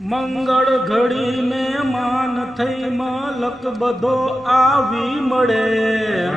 મંગળ ઘડી ને માન થઈ માલક બધો આવી મળે.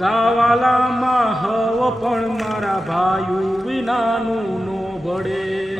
ગાવાલામાં હવ પણ મારા ભાઈઓ વિનાનું નો ભળે.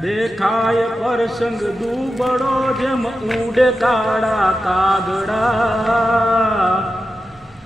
દેખાય પ્રસંગ દુબળો જેમ ઉડે કાળા કાગડા.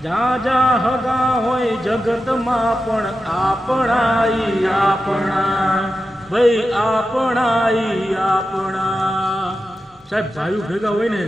જ્યાં જ્યાં હગા હોય જગતમાં પણ આપણા આપણા. ભાઈ આપણાઈ આપણા. સાહેબ ભાઈઓ ભેગા હોય ને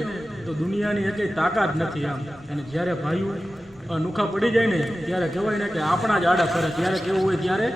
તો દુનિયાની એકે તાકાત નથી આમ. અને જ્યારે ભાઈઓ નુખા પડી જાય ને ત્યારે કહેવાય ને કે આપણા જ આડા ફરે. ત્યારે કેવું હોય ત્યારે?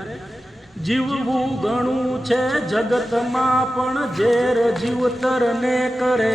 જીવવું ઘણું છે જગતમાં પણ ઝેર જીવતર ને કરે.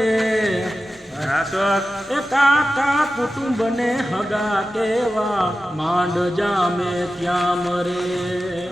એ કાકા કુટુંબને હગા કેવા માંડ જામે ત્યાં મરે.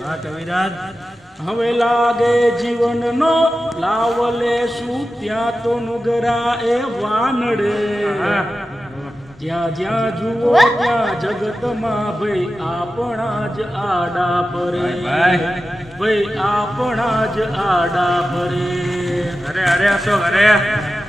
હવે લાગે જીવનનો લાવલે શું? ત્યાં તો નુગરા એ વાનડે. જ્યાં જ્યાં જુઓ ત્યાં જગતમાં ભાઈ આપણા જ આડા ફરે. ભાઈ આપણા જ આડા ફરે. અરે અરે અશોક અરે.